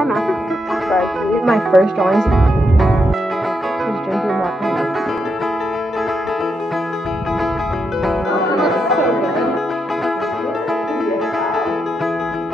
Sorry, my first drawings. She's drinking water.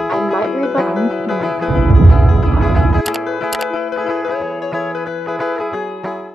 I might read my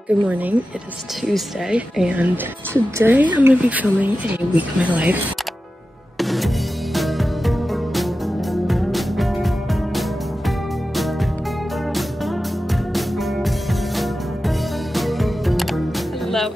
Good morning. It is Tuesday, and today I'm going to be filming a week of my life.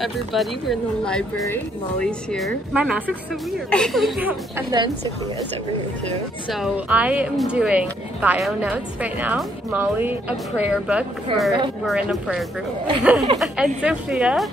Everybody, we're in the library. Molly's here. My mask looks so weird. and then Sophia's over here too. So I am doing bio notes right now. Molly, a prayer book for, we're in a prayer group. and Sophia.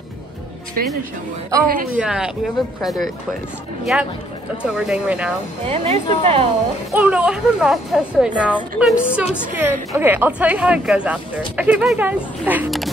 Spanish homework. Oh yeah, we have a predator quiz. Yep, that's what we're doing right now. And there's the bell. Oh no, I have a math test right now. I'm so scared. Okay, I'll tell you how it goes after. Okay, bye guys.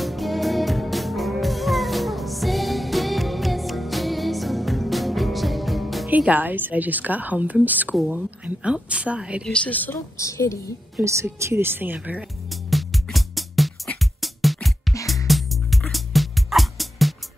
Hey guys, I just got home from school. I'm outside. There's this little kitty. It was the cutest thing ever.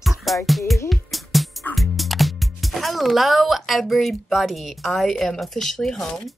Sparky. Hello everybody. I am officially home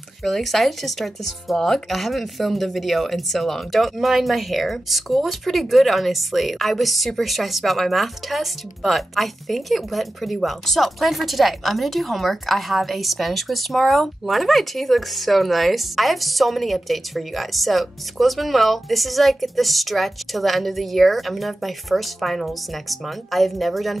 really excited to start this vlog. I haven't filmed a video in so long. Don't mind my hair. School was pretty good, honestly. I was super stressed about my math test, but I think it went pretty well. So, plan for today. I'm gonna do homework. I have a Spanish quiz tomorrow. One of my teeth looks so nice. I have so many updates for you guys. So, school's been well. This is like the stretch till the end of the year. I'm gonna have my first finals next month. I have never done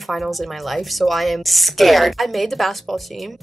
finals in my life, so I am scared. I made the basketball team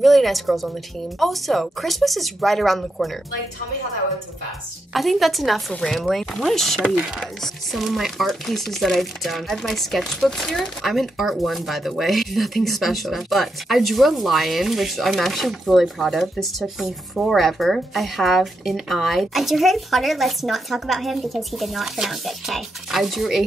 really nice girls on the team. Also, Christmas is right around the corner. Like, tell me how that went so fast. I think that's enough for rambling. I want to show you guys some of my art pieces that I've done. I have my sketchbooks here. I'm in art one, by the way. Nothing special. but I drew a lion, which I'm actually really proud of. This took me forever. I have an eye. I drew Harry Potter. Let's not talk about him because he did not turn out good, okay? I drew a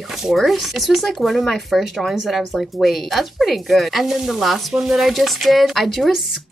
horse. This was like one of my first drawings that I was like, wait, that's pretty good. And then the last one that I just did, I drew a skull.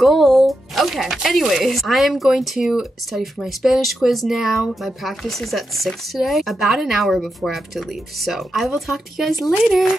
Okay, anyways, I am going to study for my Spanish quiz now. My practice is at 6 today, about an hour before I have to leave. So I will talk to you guys later.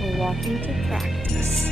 We're walking to practice.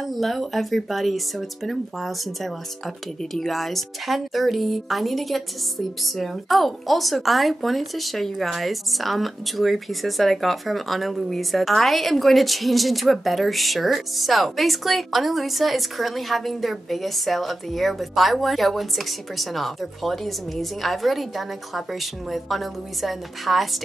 Hello everybody. So it's been a while since I last updated you guys. 10:30. I need to get to sleep soon. Oh, also I wanted to show you guys some jewelry pieces that I got from Ana Luisa. I am going to change into a better shirt. So basically, Ana Luisa is currently having their biggest sale of the year with buy one, get one 60% off. Their quality is amazing. I've already done a collaboration with Ana Luisa in the past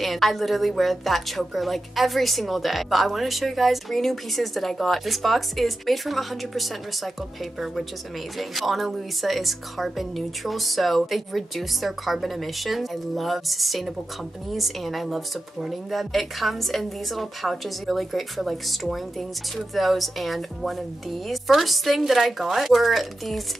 and I literally wear that choker like every single day. But I want to show you guys three new pieces that I got. This box is made from 100% recycled paper, which is amazing. Ana Luisa is carbon neutral, so they reduce their carbon emissions. I love sustainable companies and I love supporting them. It comes in these little pouches, really great for like storing things. Two of those and one of these. First thing that I got were these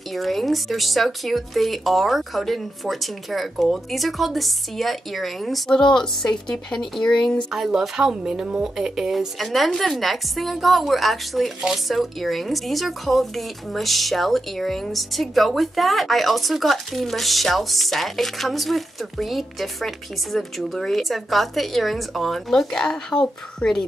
earrings. They're so cute. They are coated in 14 karat gold. These are called the Sia earrings. Little safety pin earrings. I love how minimal it is. And then the next thing I got were actually also earrings earrings. These are called the Michelle earrings. To go with that, I also got the Michelle set. It comes with three different pieces of jewelry. So I've got the earrings on. Look at how pretty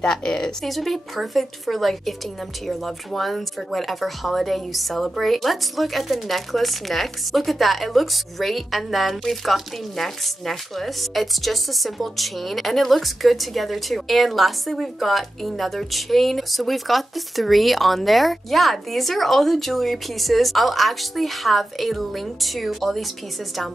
that is. These would be perfect for like gifting them to your loved ones for whatever holiday you celebrate. Let's look at the necklace next. Look at that. It looks great. And then we've got the next necklace. It's just a simple chain and it looks good together too. And lastly, we've got another chain. So we've got the three on there yeah, these are all the jewelry pieces. I'll actually have a link to all these pieces down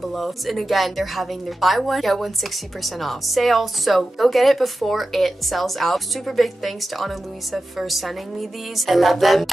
below. And again, they're having their buy one, get one 60% off sale. So go get it before it sells out. Super big thanks to Ana Luisa for sending me these. I love them.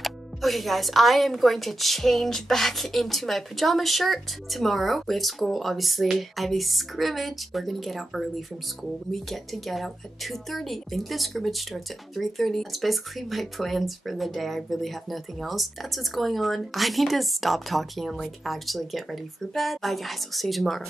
Okay guys, I am going to change back into my pajama shirt. Tomorrow, we have school, obviously. I have a scrimmage. We're gonna get out early from school. We get to get out at 2.30. I think the scrimmage starts at 3.30. That's basically my plans for the day. I really have nothing else. That's what's going on. I need to stop talking and like actually get ready for bed. Bye guys, I'll see you tomorrow.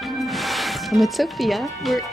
I'm with Sophia. We're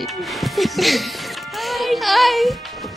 Hi. Hi.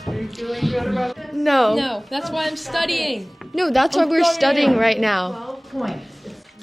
No. No, that's why I'm studying. No, that's why we're studying right now. 12 points.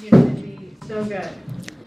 You're going to be so good.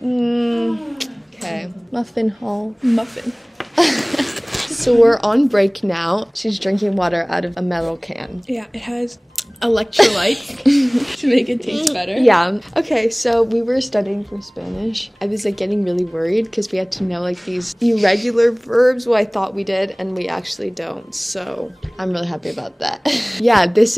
Mm, okay. Muffin Hall. Muffin. So we're on break now. She's drinking water out of a metal can. Yeah, it has electrolytes to make it taste better. Yeah. Okay, so we were studying for Spanish. I was like getting really worried because we had to know like these irregular verbs. Well, I thought we did, and we actually don't. So I'm really happy about that. yeah, this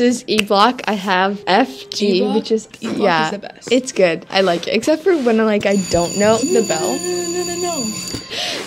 is E block. I have F G, E-block? which is E-block yeah, is the best. it's good. I like it, except for when like I don't know the bell. No, no, no, no.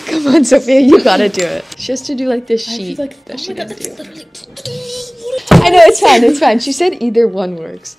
Come on, Sophia, you gotta do it. She has to do like this I sheet feel like, that oh she my god, do. literally. I know it's fine. It's fine. She said either one works.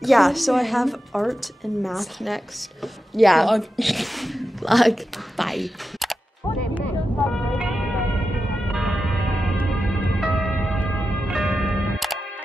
Yeah. So I have art and math next. Yeah. Log. Log. Bye.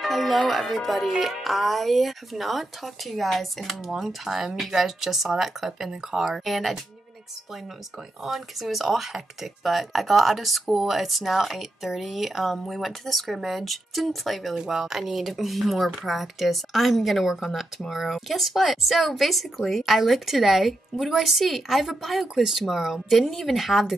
Hello, everybody. I have not talked to you guys in a long time. You guys just saw that clip in the car, and I didn't even explain what was going on because it was all hectic. But I got out of school. It's now 8:30. Um, we went to the scrimmage. Didn't play really well. I need more practice. I'm gonna work on that tomorrow. Guess what? So basically, I look today. What do I see? I have a bio quiz tomorrow. Didn't even have the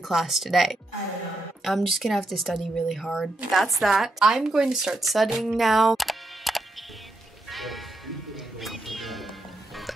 class today. I'm just gonna have to study really hard. That's that. I'm going to start studying now.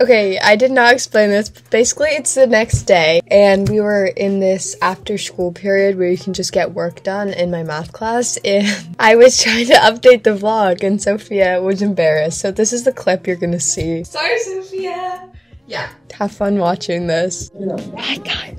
Okay, I did not explain this. But basically, it's the next day, and we were in this after school period where you can just get work done in my math class. And I was trying to update the vlog, and Sophia was embarrassed. So, this is the clip you're gonna see. Sorry, Sophia. Yeah. Have fun watching this. Hi, guys.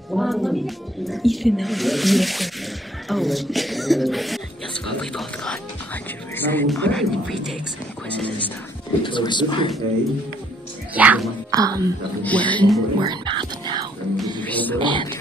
Ethan, that was beautiful. Oh. Yes, but we both got 100% on our retakes and quizzes and stuff. Because we're smart. Yeah, um, we're in, we're in math now. And.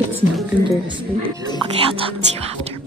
It's not embarrassing. Okay, I'll talk to you after.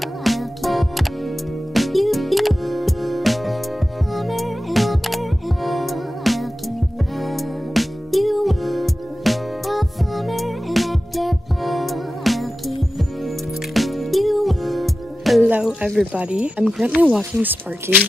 Bye. Hello, everybody. I'm currently walking Sparky.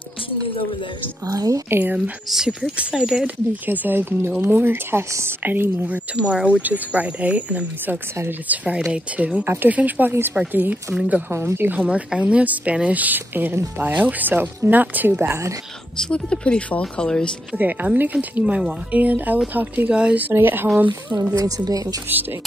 over there. I am super excited because I have no more tests anymore tomorrow, which is Friday, and I'm so excited it's Friday too. After I finish walking Sparky, I'm gonna go home, do homework. I only have Spanish and bio, so not too bad. So look at the pretty fall colors. Okay, I'm gonna continue my walk, and I will talk to you guys when I get home when I'm doing something interesting.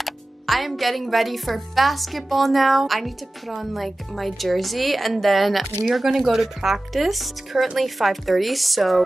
I am getting ready for basketball now. I need to put on like my jersey and then we are gonna go to practice. It's currently 5.30, so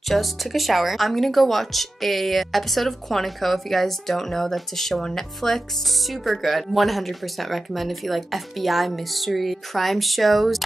just took a shower. I'm gonna go watch a episode of Quantico. If you guys don't know, that's a show on Netflix. Super good. 100% recommend if you like FBI, mystery, crime shows.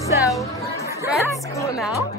So, we're at school now.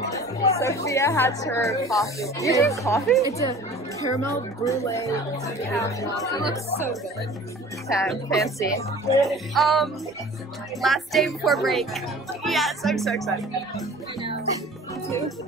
Sophia has her coffee. You drink coffee? It's a caramel brulee. It looks so good. Okay, fancy. Um, last day before break. Yes, I'm so excited.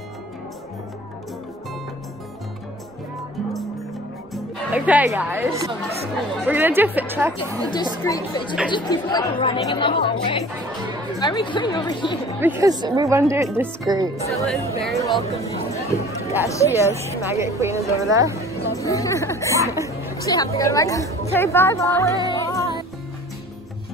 Okay, guys. We're gonna do a fit check. The discreet fit check. Just people like running in the hallway. Why are we coming over here? Because we want to do it discreet. Stella is very welcoming. Yeah, she is. Maggot Queen is over there. Actually, have to go to my Okay, bye, Molly.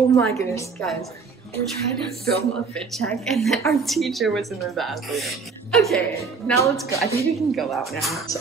Oh my goodness, guys. We're trying to film a fit check and then our teacher was in the bathroom. Okay, now let's go. I think we can go out now. So,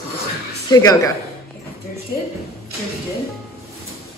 okay, go, go. Thrifted, thrifted.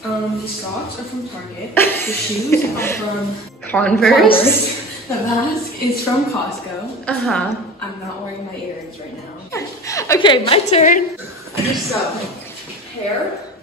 Um, the socks are from Target. The shoes are from Converse. The mask is from Costco. Uh huh. I'm not wearing my earrings right now. Okay, my turn. I just So, hair,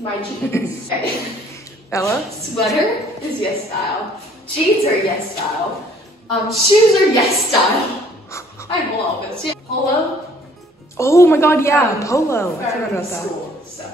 my jeans. Okay. Bella? Sweater is YesStyle. Jeans are YesStyle. Um, shoes are YesStyle. I love it. Polo. Oh my god, yeah, polo. I forgot in about that. school. So,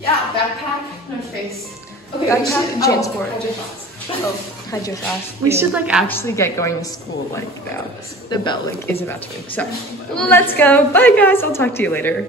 yeah, backpack, no face. Okay, Backpack we should- and oh, transport. hold your thoughts. Oh, I just asked. We should like actually get going to school like now. The bell like is about to ring. So let's go. Bye guys. I'll talk to you later.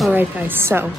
All right guys. So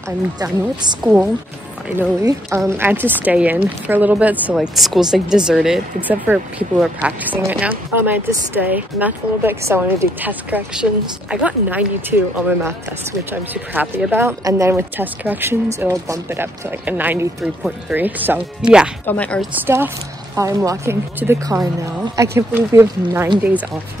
I'm done with school. Finally. Um, I had to stay in for a little bit, so like school's like deserted, except for people who are practicing right now. Um, I had to stay math a little bit because I wanted to do test corrections. I got 92 on my math test, which I'm super happy about. And then with test corrections, it'll bump it up to like a 93.3. So yeah, got my art stuff. I'm walking to the car now. I can't believe we have nine days off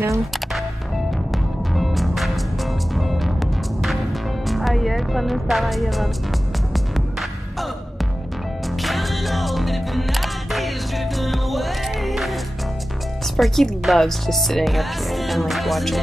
now. Ayer cuando estaba llevando Sparky loves just sitting up here and like watching.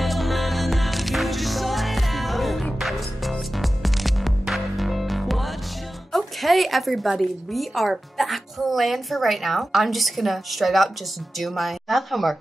Okay, everybody, we are back. Plan for right now. I'm just gonna straight out just do my math homework.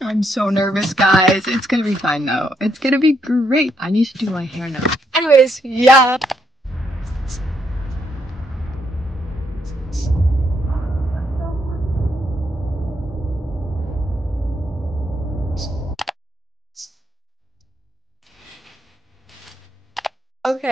I'm so nervous, guys. It's gonna be fine though. It's gonna be great. I need to do my hair now. Anyways, yeah.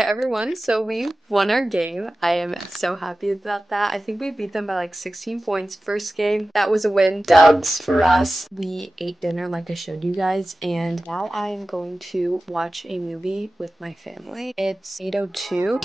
Okay, everyone, so we won our game. I am so happy about that. I think we beat them by like 16 points. First game, that was a win. Dubs for us. We ate dinner like I showed you guys, and now I am going to watch a movie with my family. It's 802.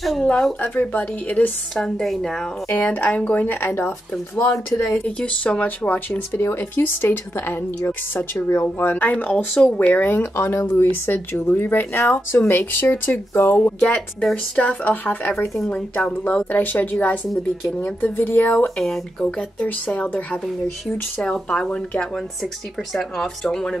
Hello everybody, it is Sunday now and I'm going to end off the vlog today. Thank you so much for watching this video. If you stay till the end, you're such a real one. I'm also wearing Ana Luisa jewelry right now, so make sure to go get their stuff. I'll have everything linked down below that I showed you guys in the beginning of the video and go get their sale. They're having their huge sale, buy one, get one, 60% off. So don't want to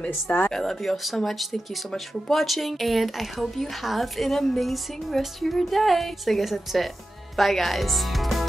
miss that. I love you all so much. Thank you so much for watching and I hope you have an amazing rest of your day. So I guess that's it. Bye guys.